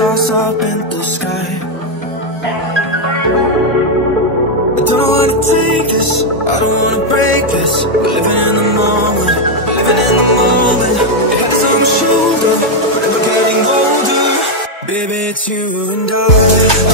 stars up in the sky. I don't wanna take this, I don't wanna break this. We're living in the moment, living in the moment. Head's on my shoulder, forever getting older. Baby, it's you and I,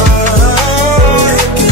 I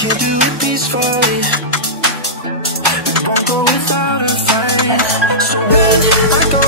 can't do it peacefully. It won't go without a fight. So when I go?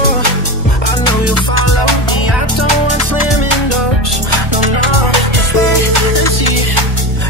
I know you'll follow me. I don't want slamming doors. No, no Just wait and see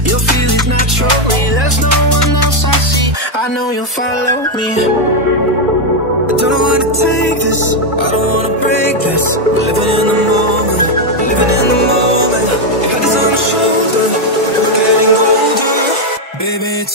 You'll feel it naturally. There's no one else I see. I know you'll follow me. I don't wanna take this, I don't wanna break this. Living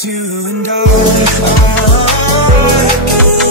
you and oh, I,